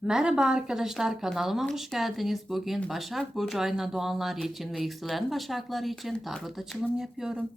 Merhaba arkadaşlar kanalıma hoş geldiniz. Bugün Başak Burcu ayına doğanlar için ve yükselen Başaklar için tarot açılım yapıyorum.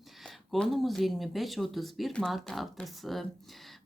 Konumuz 25-31 Mart haftası.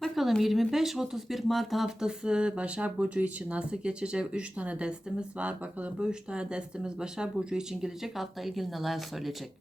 Bakalım 25-31 Mart haftası Başak Burcu için nasıl geçecek? 3 tane destemiz var. Bakalım bu 3 tane destemiz Başak Burcu için gelecek hafta ilgili neler söyleyecek?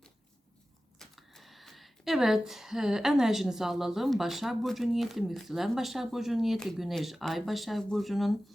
Evet, e, enerjinizi alalım. Başak Burcu niyeti, yükselen Başak Burcu niyeti, Güneş, Ay Başak Burcu'nun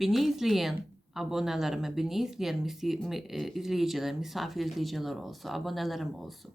beni izleyen abonelerime, beni izleyen misi, mi- e, izleyiciler, misafir izleyiciler olsun, abonelerim olsun.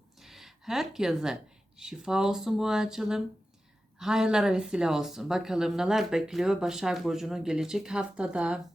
Herkese şifa olsun bu açılım. Hayırlara vesile olsun. Bakalım neler bekliyor Başak Burcu'nun gelecek haftada.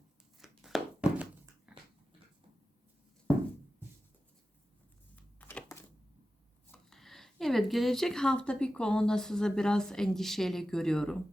Evet, gelecek hafta bir konuda size biraz endişeli görüyorum.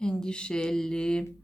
Endişeli,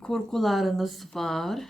korkularınız var.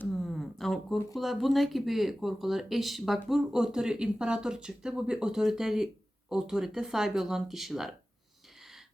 Hmm, korkular, bu ne gibi korkular? Eş, bak bu otori, imparator çıktı. Bu bir otorite, otorite sahibi olan kişiler.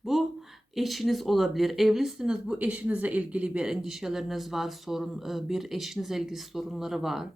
Bu eşiniz olabilir. Evlisiniz. Bu eşinize ilgili bir endişeleriniz var. Sorun, e, bir eşinizle ilgili sorunları var.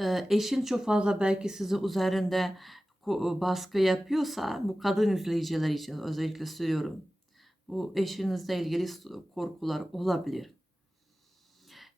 Ee, eşin çok fazla belki sizin üzerinde baskı yapıyorsa bu kadın izleyiciler için özellikle söylüyorum. Bu eşinizle ilgili korkular olabilir.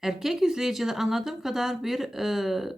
Erkek izleyiciler anladığım kadar bir e,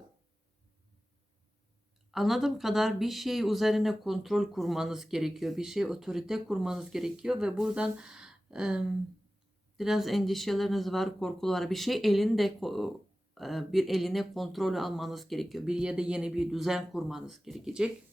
anladığım kadar bir şey üzerine kontrol kurmanız gerekiyor. Bir şey otorite kurmanız gerekiyor ve buradan e, biraz endişeleriniz var, korkular. Bir şey elinde e, bir eline kontrol almanız gerekiyor. Bir yerde yeni bir düzen kurmanız gerekecek.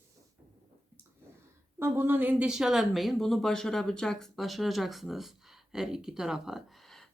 Ama bundan endişelenmeyin. Bunu başarabilecek, başaracaksınız. Her iki tarafa.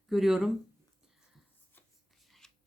Görüyorum.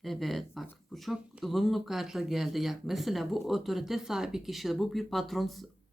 Evet bak bu çok ılımlı kartla geldi. Ya, mesela bu otorite sahibi kişi bu bir patron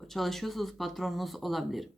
çalışıyorsanız patronunuz olabilir.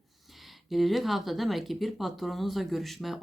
Gelecek hafta demek ki bir patronunuzla görüşme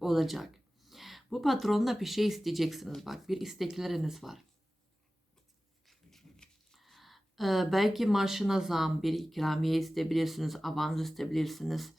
olacak. Bu patronla bir şey isteyeceksiniz. Bak bir istekleriniz var. Belki maaşına zam, bir ikramiye isteyebilirsiniz, avans isteyebilirsiniz.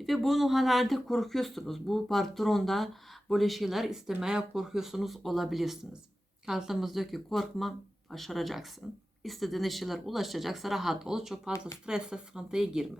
Ve bunu herhalde korkuyorsunuz. Bu patronda böyle şeyler istemeye korkuyorsunuz olabilirsiniz. Kartımız diyor ki korkma, başaracaksın. İstediğin şeyler ulaşacaksa rahat ol. Çok fazla strese, sıkıntıya girme.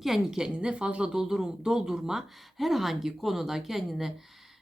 Kendi kendine fazla doldurum, doldurma. Herhangi konuda kendine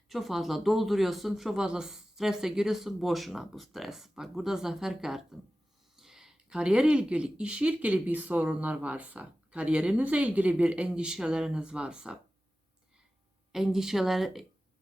çok fazla dolduruyorsun, çok fazla strese giriyorsun. Boşuna bu stres. Bak burada zafer kartı. Kariyer ilgili, iş ilgili bir sorunlar varsa, kariyerinizle ilgili bir endişeleriniz varsa, endişeler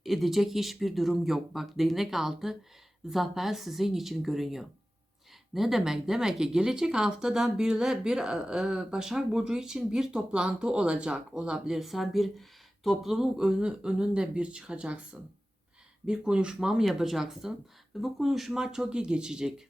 edecek hiçbir durum yok. Bak değnek altı zafer sizin için görünüyor. Ne demek? Demek ki gelecek haftadan bir, bir e, Başak Burcu için bir toplantı olacak olabilir. Sen bir toplumun önü, önünde bir çıkacaksın. Bir konuşma mı yapacaksın? Ve bu konuşma çok iyi geçecek.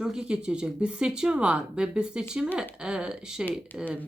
Çok iyi geçecek. Bir seçim var ve bir seçime e, şey e,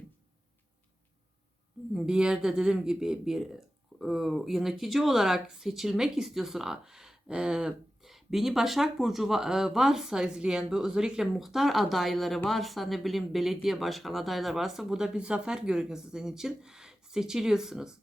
bir yerde dediğim gibi bir e, yönetici olarak seçilmek istiyorsun. E, beni Başak Burcu e, varsa izleyen bu özellikle muhtar adayları varsa ne bileyim belediye başkan adayları varsa bu da bir zafer görünüyor sizin için. Seçiliyorsunuz.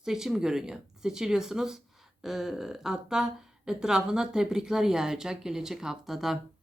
Seçim görünüyor. Seçiliyorsunuz. E, hatta etrafına tebrikler yağacak gelecek haftada.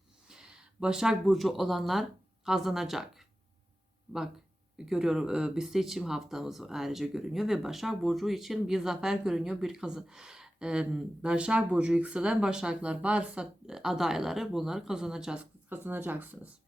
Başak Burcu olanlar kazanacak. Bak görüyorum e, bir seçim haftamız ayrıca görünüyor ve Başak Burcu için bir zafer görünüyor. Bir kazı e, Başak Burcu yükselen Başaklar varsa e, adayları bunları kazanacağız, kazanacaksınız.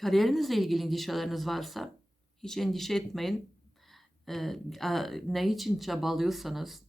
Kariyerinizle ilgili endişeleriniz varsa hiç endişe etmeyin. Ne için çabalıyorsanız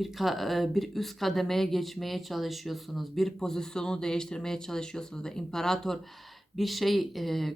bir e, bir üst kademeye geçmeye çalışıyorsunuz. Bir pozisyonu değiştirmeye çalışıyorsunuz ve imparator bir şey e,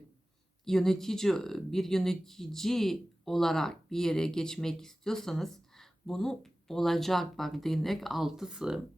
yönetici bir yönetici olarak bir yere geçmek istiyorsanız bunu olacak. Bak değnek altısı.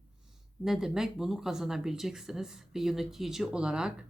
Ne demek? Bunu kazanabileceksiniz ve yönetici olarak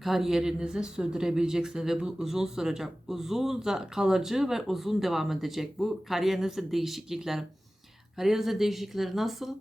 kariyerinizi sürdürebileceksiniz ve bu uzun sürecek. Uzun kalıcı ve uzun devam edecek bu. Kariyerinizde değişiklikler kariyerinizde değişiklikleri nasıl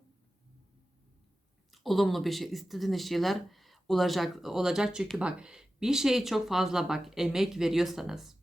olumlu bir şey istediğiniz şeyler olacak olacak çünkü bak bir şeyi çok fazla bak emek veriyorsanız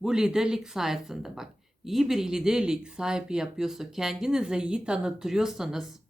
Bu liderlik sayesinde bak iyi bir liderlik sahibi yapıyorsa kendinize iyi tanıtıyorsanız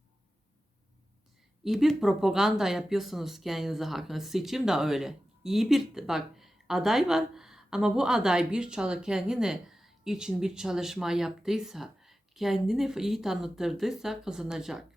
iyi bir propaganda yapıyorsunuz kendinize hakkında. Seçim de öyle. İyi bir bak aday var ama bu aday bir çalı kendine için bir çalışma yaptıysa kendini iyi tanıtırdıysa kazanacak.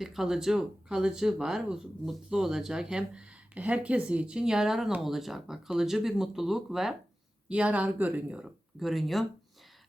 Ve kalıcı kalıcı var, mutlu olacak. Hem herkesi için yararına olacak. Bak kalıcı bir mutluluk ve yarar görünüyor. Görünüyor.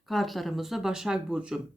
Kartlarımızda Başak Burcu.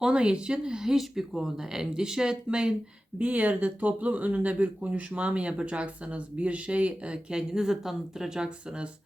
Onun için hiçbir konuda endişe etmeyin. Bir yerde toplum önünde bir konuşma mı yapacaksınız? Bir şey e, kendinize tanıtıracaksınız.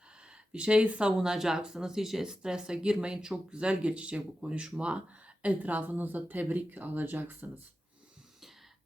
Bir şey savunacaksınız. Hiç strese girmeyin. Çok güzel geçecek bu konuşma. Etrafınızda tebrik alacaksınız.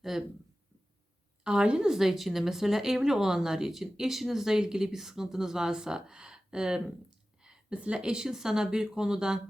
E, ailenizde içinde mesela evli olanlar için eşinizle ilgili bir sıkıntınız varsa mesela eşin sana bir konuda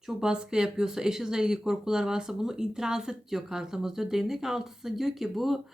çok baskı yapıyorsa, eşinizle ilgili korkular varsa bunu itiraz et diyor kartımız diyor. Değnek altısı diyor ki bu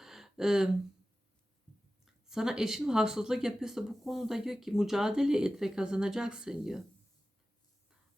e, sana eşin haksızlık yapıyorsa bu konuda diyor ki mücadele et ve kazanacaksın diyor.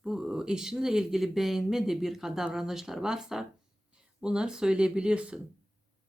Bu eşinle ilgili beğenmediği bir davranışlar varsa bunları söyleyebilirsin.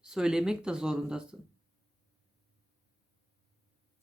Söylemek de zorundasın.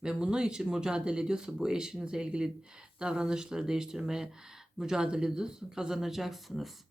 Ve bunun için mücadele ediyorsa bu eşinizle ilgili davranışları değiştirmeye mücadele ediyorsun, kazanacaksınız.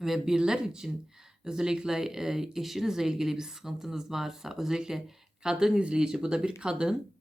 Ve birler için özellikle e, eşinizle ilgili bir sıkıntınız varsa, özellikle kadın izleyici, bu da bir kadın,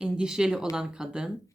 endişeli olan kadın,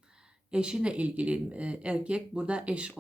eşine ilgili e, erkek, burada eş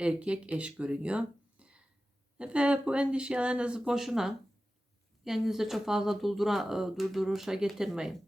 erkek eş görünüyor. Ve bu endişelerinizi boşuna kendinize çok fazla durdura, e, durduruşa getirmeyin.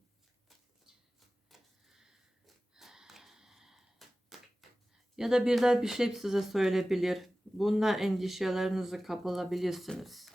Ya da birler bir şey size söyleyebilir. Bundan endişelerinizi kapılabilirsiniz.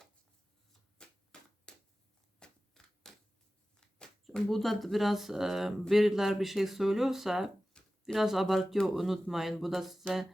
Bu da biraz e, bir şey söylüyorsa biraz abartıyor unutmayın. Bu da size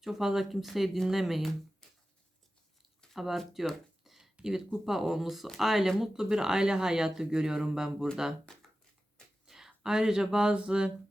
çok fazla kimseyi dinlemeyin. Abartıyor. Evet kupa olması. Aile mutlu bir aile hayatı görüyorum ben burada. Ayrıca bazı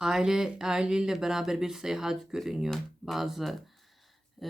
aile aileyle beraber bir seyahat görünüyor. Bazı e,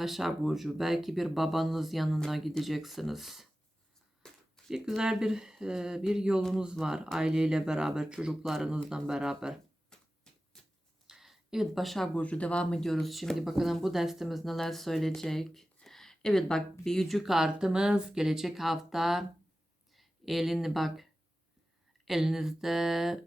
Başak Burcu belki bir babanız yanına gideceksiniz. Bir güzel bir e, bir yolunuz var aileyle beraber çocuklarınızdan beraber. Evet Başak Burcu devam ediyoruz. Şimdi bakalım bu destemiz neler söyleyecek. Evet bak büyücü kartımız gelecek hafta elini bak Elinizde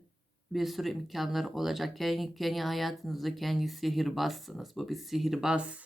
bir sürü imkanlar olacak. Kendi, kendi hayatınızda kendi sihirbazsınız. Bu bir sihirbaz.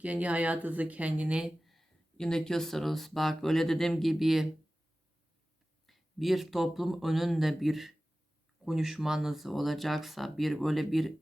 Kendi hayatınızı kendini yönetiyorsunuz. Bak öyle dediğim gibi bir toplum önünde bir konuşmanız olacaksa, bir böyle bir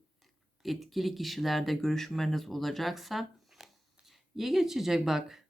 etkili kişilerde görüşmeniz olacaksa iyi geçecek bak.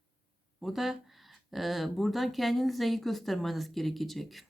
Bu da e, buradan kendinize iyi göstermeniz gerekecek.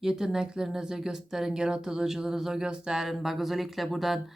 Yeteneklerinizi gösterin, yaratıcılığınızı gösterin. Bak özellikle buradan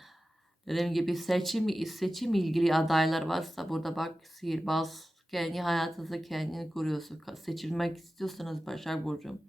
dediğim gibi seçim seçim ilgili adaylar varsa burada bak sihirbaz kendi hayatınızı kendini kuruyorsun. Seçilmek istiyorsanız Başak Burcu.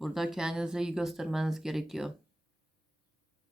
Burada kendinizi iyi göstermeniz gerekiyor.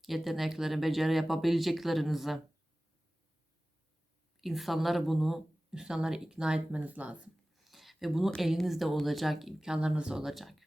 Yetenekleri, beceri yapabileceklerinizi. İnsanları bunu, insanları ikna etmeniz lazım. Ve bunu elinizde olacak, imkanlarınız olacak.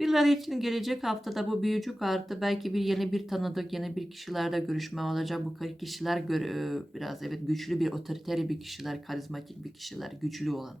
Birileri için gelecek haftada bu büyücü kartı belki bir yeni bir tanıdık, yeni bir kişilerle görüşme olacak. Bu kişiler göre biraz evet güçlü bir otoriter bir kişiler, karizmatik bir kişiler, güçlü olan,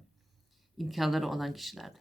imkanları olan kişilerde.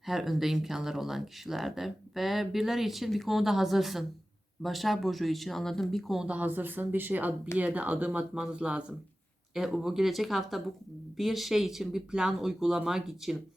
Her önde imkanları olan kişilerde. Ve birileri için bir konuda hazırsın. Başak Burcu için anladım bir konuda hazırsın. Bir şey bir yerde adım atmanız lazım. E, bu gelecek hafta bu bir şey için bir plan uygulamak için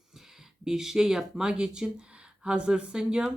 bir şey yapmak için hazırsın diyor.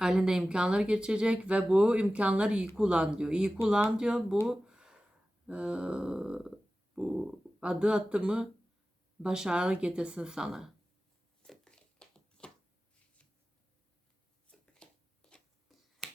Elinde imkanlar geçecek ve bu imkanları iyi kullan diyor. İyi kullan diyor. Bu e, bu adı atımı başarı getirsin sana.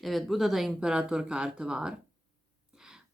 Evet burada da imparator kartı var.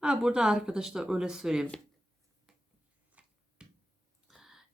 Ha burada arkadaşlar öyle söyleyeyim.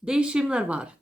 Değişimler var.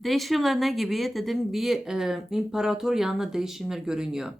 Değişimler ne gibi? Dedim bir e, imparator yanında değişimler görünüyor.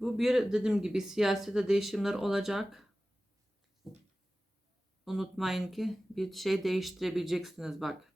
Bu bir dediğim gibi siyasete değişimler olacak. Unutmayın ki bir şey değiştirebileceksiniz bak.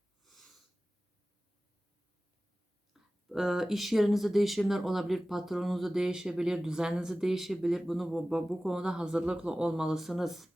E, iş yerinizde değişimler olabilir, patronunuzda değişebilir, düzeninizi değişebilir. Bunu bu, bu, konuda hazırlıklı olmalısınız.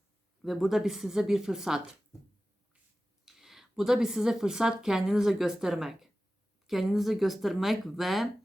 Ve burada bir size bir fırsat. Bu da bir size fırsat kendinize göstermek. Kendinize göstermek ve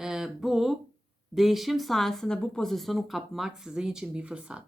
e, bu değişim sayesinde bu pozisyonu kapmak sizin için bir fırsat.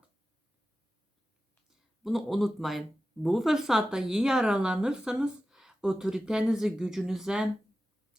Bunu unutmayın. Bu fırsatta iyi yararlanırsanız otoritenize, gücünüze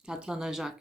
katlanacak.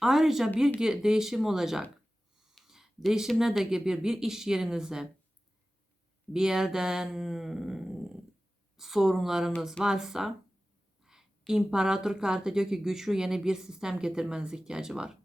Ayrıca bir değişim olacak. Değişimle de gibi bir iş yerinize bir yerden sorunlarınız varsa İmparator kartı diyor ki güçlü yeni bir sistem getirmeniz ihtiyacı var.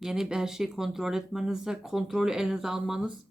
Yeni bir her şeyi kontrol etmenize, kontrolü elinize almanız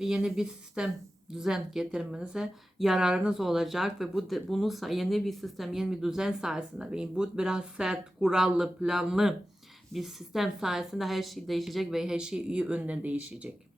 ve yeni bir sistem düzen getirmenize yararınız olacak ve bu bunu yeni bir sistem, yeni bir düzen sayesinde bu biraz sert, kurallı, planlı bir sistem sayesinde her şey değişecek ve her şey iyi önüne değişecek.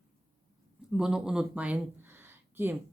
Bunu unutmayın ki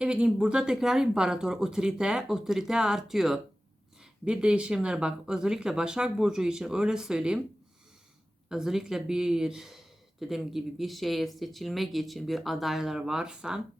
Evet burada tekrar imparator otorite otorite artıyor. Bir değişimler bak özellikle Başak Burcu için öyle söyleyeyim. Özellikle bir dediğim gibi bir şeye seçilmek için bir adaylar varsa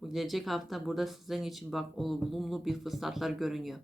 bu gelecek hafta burada sizin için bak olumlu bir fırsatlar görünüyor.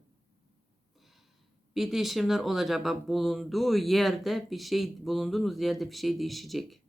Bir değişimler olacak. Bak bulunduğu yerde bir şey bulunduğunuz yerde bir şey değişecek.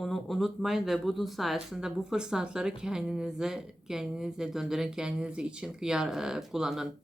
Onu unutmayın ve bunun sayesinde bu fırsatları kendinize kendinize döndürün, kendiniz için yar, kullanın.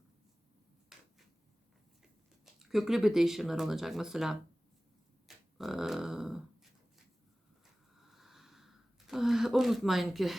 Köklü bir değişimler olacak mesela. Ee, unutmayın ki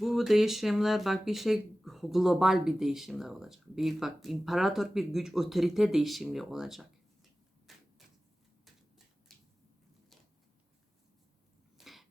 bu değişimler bak bir şey global bir değişimler olacak. Bir bak imparator bir güç otorite değişimli olacak.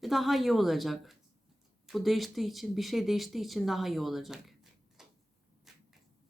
Daha iyi olacak. Bu değiştiği için, bir şey değiştiği için daha iyi olacak.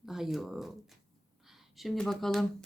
Daha iyi Şimdi bakalım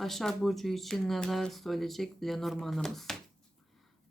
Başak Burcu için neler söyleyecek Lenormand'ımız.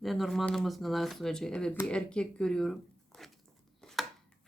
Lenormand'ımız neler söyleyecek? Evet bir erkek görüyorum.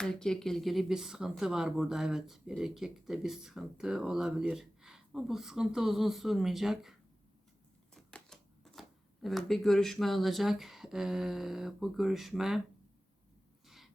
Erkek ilgili bir sıkıntı var burada evet. Bir erkekte bir sıkıntı olabilir. Ama bu sıkıntı uzun sürmeyecek. Evet bir görüşme olacak. Ee, bu görüşme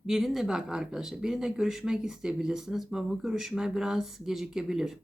birinde bak arkadaşlar birinde görüşmek isteyebilirsiniz ama bu görüşme biraz gecikebilir.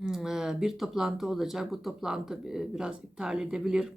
Ee, Bir toplantı olacak. Bu toplantı bi- biraz iptal edebilir.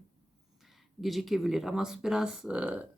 Gecikebilir ama biraz e,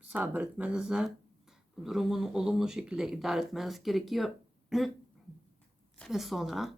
sabretmenize bu durumunu olumlu şekilde idare etmeniz gerekiyor. Ve sonra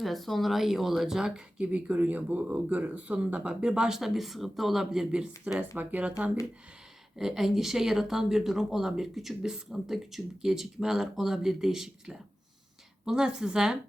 Evet sonra iyi olacak gibi görünüyor bu sonunda bak bir başta bir sıkıntı olabilir bir stres bak yaratan bir e, endişe yaratan bir durum olabilir. Küçük bir sıkıntı küçük bir gecikmeler olabilir değişiklikler. Bunlar size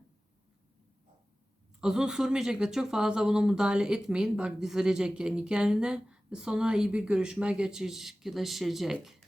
uzun sürmeyecek ve çok fazla buna müdahale etmeyin. Bak dizilecek kendi kendine ve sonra iyi bir görüşme gerçekleşecek.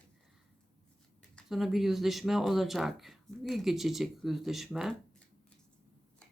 Sonra bir yüzleşme olacak. İyi geçecek yüzleşme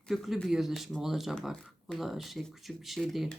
köklü bir yüzleşme olacak bak. Kolay şey küçük bir şey değil.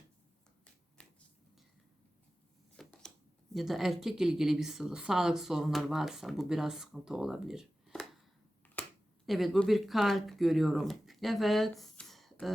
Ya da erkek ilgili bir sı- sağlık sorunlar varsa bu biraz sıkıntı olabilir. Evet bu bir kalp görüyorum. Evet. eee,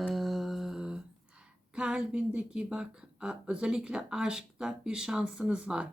kalbindeki bak özellikle aşkta bir şansınız var.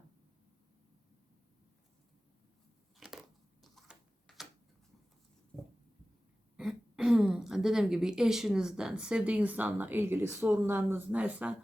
Dediğim gibi eşinizden, sevdiği insanla ilgili sorunlarınız neyse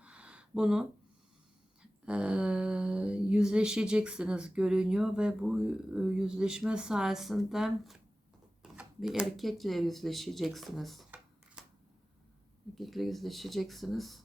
bunu e, yüzleşeceksiniz görünüyor ve bu e, yüzleşme sayesinde bir erkekle yüzleşeceksiniz. Erkekle yüzleşeceksiniz.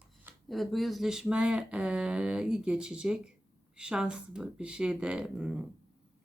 Evet bu yüzleşme e, iyi geçecek. Şanslı bir şeyde hmm,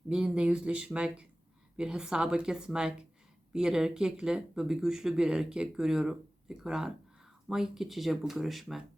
birinde yüzleşmek, bir hesabı kesmek, bir erkekle ve bir güçlü bir erkek görüyorum tekrar. İyi geçecek bu görüşme.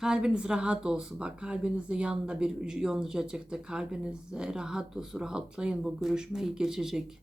Kalbiniz rahat olsun. Bak kalbinizde yanında bir yonca çıktı. Kalbinizde rahat olsun. Rahatlayın. Bu görüşme iyi geçecek.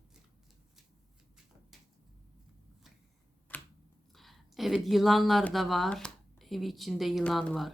Evet yılanlar da var. Evi içinde yılan var.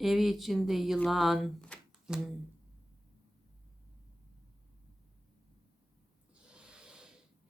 Evi içinde yılan. Hmm.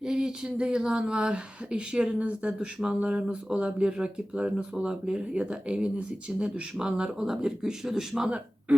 Evi içinde yılan var. İş yerinizde düşmanlarınız olabilir, rakipleriniz olabilir ya da eviniz içinde düşmanlar olabilir, güçlü düşmanlar.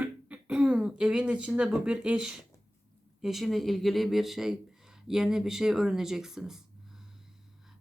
Evin içinde bu bir eş. Eşinle ilgili bir şey, yeni bir şey öğreneceksiniz.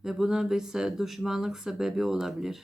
Ve buna bir düşmanlık sebebi olabilir.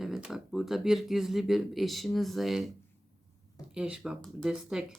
Evet bak burada bir gizli bir eşinize eş bak destek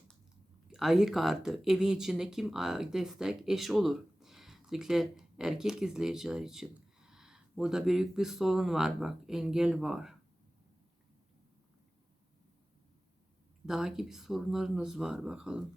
ayı kartı evi içinde kim destek eş olur. Özellikle erkek izleyiciler için. Burada büyük bir sorun var bak engel var. Daha gibi sorunlarınız var bakalım.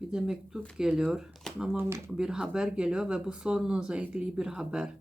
Bir de mektup geliyor ama bir haber geliyor ve bu sorununuzla ilgili bir haber.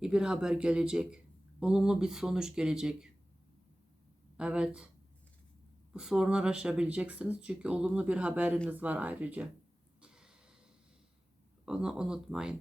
İyi bir haber gelecek. Olumlu bir sonuç gelecek. Evet. Bu sorunları aşabileceksiniz çünkü olumlu bir haberiniz var ayrıca. Onu unutmayın.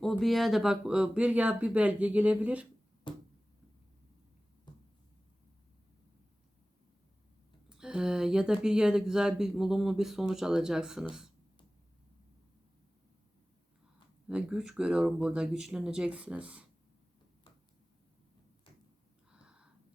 O bir yerde bak e, bir ya bir belge gelebilir. Ee, ya da bir yerde güzel bir olumlu bir sonuç alacaksınız. Ve güç görüyorum burada. Güçleneceksiniz.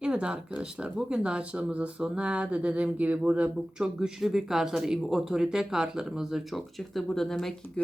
Evet arkadaşlar bugün de açılımızın sonuna erdi. Dediğim gibi burada bu çok güçlü bir kartlar, otorite kartlarımız da çok çıktı. Burada demek ki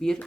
bir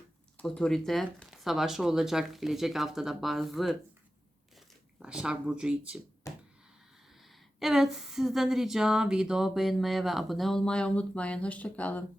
otorite savaşı olacak gelecek haftada bazı Başak Burcu için. Evet sizden rica video beğenmeyi ve abone olmayı unutmayın. Hoşçakalın.